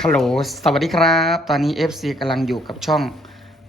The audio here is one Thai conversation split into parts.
ฮัลโหล สวัสดีครับ ตอนนี้ FC กำลังอยู่กับช่อง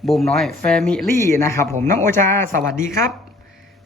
บูมน้อย Family นะครับผมน้องโอชา สวัสดีครับ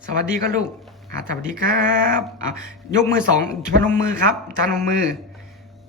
สวัสดีก็ลูกอะสวัสดีครับอะยกมือสองพนมมือครับจานมมือ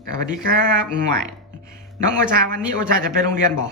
สวัสดีครับห่วยน้องโอชาวันนี้โอชาจะไปโรงเรียนบ่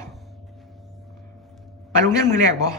ไปโรงเรียนมือแรกบ่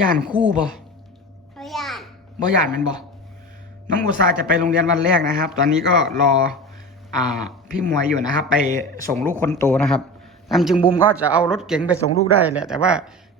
ย่านคู่บ่เขาอยากบ่ย่านแมันบ่น้องโอซาจะไปโรงเรียนวันแรกนะครับ ตอนนี้ก็รออ่า พี่หมวยอยู่นะครับ ไปส่งลูกคนโตนะครับตามจริงบูมก็จะเอารถเก๋งไปส่งลูกได้แหละแต่ว่า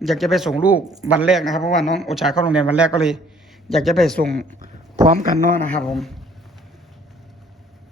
อยากจะไปส่งลูกวันแรกนะครับ เพราะว่าน้องโอชาเข้าโรงเรียนวันแรกก็เลย อยากจะไปส่งพร้อมกันเนาะนะครับ ผม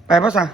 ไปปะซะ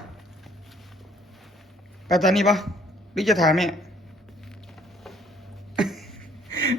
ไปตอนนี้ปะหรือจะถามแม่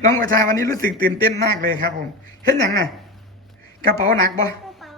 น้องโอชาวันนี้รู้สึกตื่นเต้นมากเลยครับ ผมเห็นอย่างไงกระเป๋าหนักปะกระเป๋า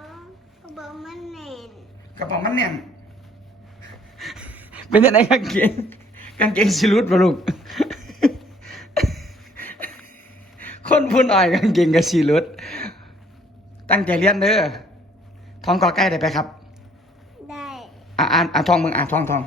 กระเป๋ามันแน่นกระเป๋ามันแน่น เป็นยังไงกางเกงกางเกงชิลุดปะลูก คนพูดอ่อยกางเกงกับชิลุดตั้งใจเรียนเด้อท้องกอใกล้ได้ไปครับ ได้อ่าอ่านอ่านทองมึงอ่านทองทอง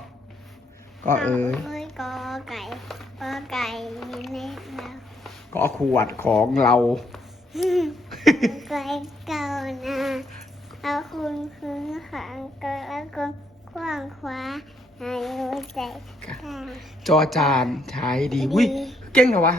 ก็เออเอ้ยกอไก่กอไก่มีเล็บแล้วก็ขวดของเราไก่เก่านะเอาคุณคืนขังก็แล้วก็ขว้างขวาให้รู้ใจกล้า จอจานใช้ดีอุ้ยเก่งเหรอวะ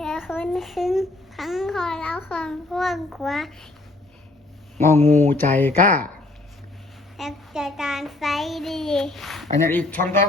แล้วคุณคืนขังคอแล้วคนขว้างขวางองูใจกล้าแล้วจะการไซดีอันนี้อีกช่องต่อ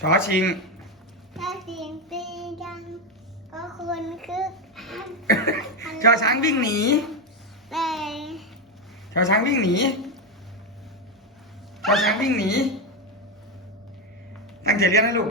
ชอชิงถ้าเสียงตีดังก็คุณคือชอช้างวิ่งหนีเลยชอช้างวิ่งหนีชอช้างวิ่งหนี ตั้งใจเรียนนะลูก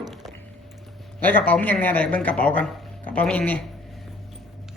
ในกระเป๋ามีอย่างไงไหนเบิ่งกระเป๋ากันกระเป๋ามีอย่างไง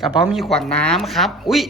กระเป๋ามีขวดน้ำครับ อุ้ย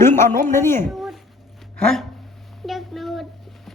ลืมเอานมนะนี่ดูดฮะอยากดูด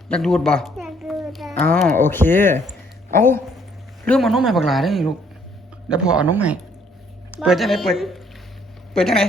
อยากดูดบ่อยากดูดอะอ้าวโอเค เอาลืมเอานมให้บักหลาได้นี่ลูกเดี๋ยวพอเอานมให้เปิดจังไหนเปิด เปิดจังไหน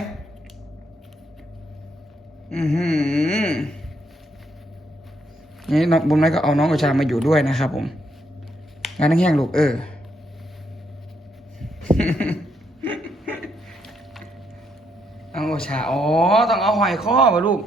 อือหือนี่น้องบุญน้อยก็เอาน้องกระชามาอยู่ด้วยนะครับผม งานนั่งแห้งลูกเออน้องโอชาอ๋อ ต้องเอาหอยข้อมาลูก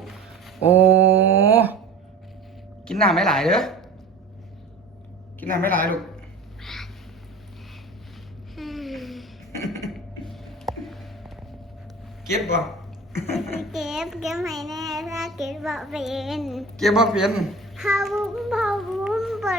โอ้ กินน้ำไม่หลายเด้อ กินน้ำไม่หลายลูกอืมเก็บบ่เก็บเก็บให้แน่ถ้าเก็บบอกเป็น เก็บบ่เป็นถ้าบุ้มพอบุ้มเปิ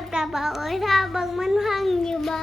ดกระเป๋าเอ้ยถ้าเบิ่งมันพังอยู่บ่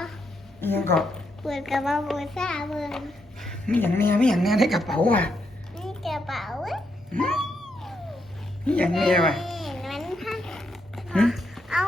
มีหยังก็เปิดกระเป๋าเปิดซ่าเบิ่งมีหยังแน่มีหยังแน่ในกระเป๋าว่ะนี่กระเป๋าเอ้ยมีหยังแน่ว่ะนี่มันพังหึเอา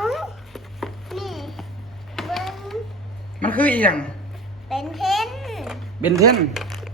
นี่เบิ่งมันคืออีหยังเป็นเพนเบนเทน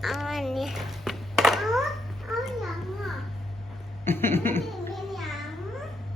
เอาอันนี้เอาเอาหยังอะนี่เป็นหยัง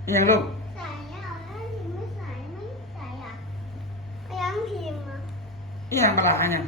อีหยังลูก ใส่เอาแล้วถึงไม่ใส่ไม่ใส่อะเอายังพิมพ์อะ อีหยังบลาอีหยัง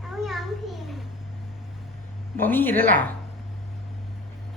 เอายังพิมพ์บ่มีเด้อล่ะ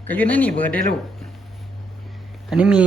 ก็อยู่ในนี่เบิดได้อลูก อันนี้มี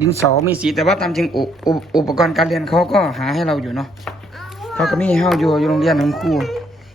ดินสอมีสีแต่ว่าตามจริงอุอุอุปกรณ์การเรียนเขาก็หาให้เราอยู่เนาะเอาเขาก็มีให้เฮาอยู่อยู่โรงเรียนทั้งคู่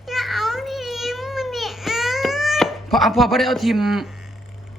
อย่าเอาพิมพ์มันเนี่ยอะพอเอาพ่อบ่ได้เอาทีม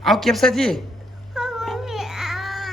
เอาเก็บซะที่เพราะว่าพี่อ่า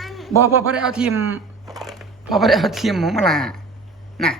นบ่พ่อบ่ได้เอาทีมพ่อบ่ได้เอาทีมของมาลาน่ะ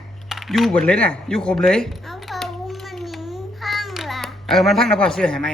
อยู่เบิดเลยน่ะอยู่ครบเลย เอาเพราะว่ามันยิ้มพังล่ะเออมันพังแล้วพอซื้อให้ไหม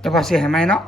แล้วพอซื้อให้ไหมเนาะ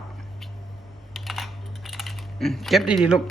อืมเก็บดีๆลูก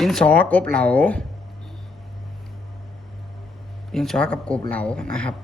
ดินสอกบเหลาดินสอกับกบเหลานะครับ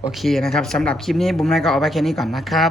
โอเคนะครับสำหรับคลิปนี้บุ๋มน้อยก็เอาไปแค่นี้ก่อนนะครับ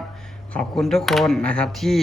ขอบคุณทุกคนนะครับที่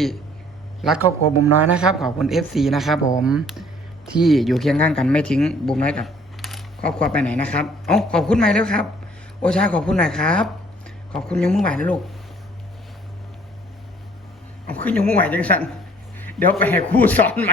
รักครอบครัวบุ๋มน้อยนะครับ ขอบคุณ FC นะครับผม ที่อยู่เคียงข้างกันไม่ทิ้งบุ๋มน้อยกับครอบครัวไปไหนนะครับเอ้าขอบคุณใหม่แล้วครับ โอชาขอบคุณหน่อยครับ ขอบคุณยกมือไหวนะลูกเอาขึ้นยกมือไหวจังสันเดี๋ยวไปห้ครูสอนใหม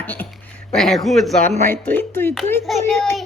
ไปห้ครูสอนใหมตุ้ยตุ้ยตุ้ยตุ้ยตุ้ย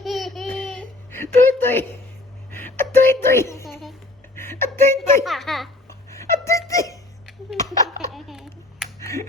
ตุ้ยตุ้ยตุ้ยตุ้ยตุ้ยตุ้ยตุย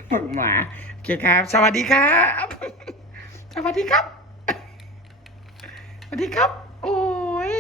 หมกหมาโอเคครับ สวัสดีครับ สวัสดีครับ สวัสดีครับ โอ้ย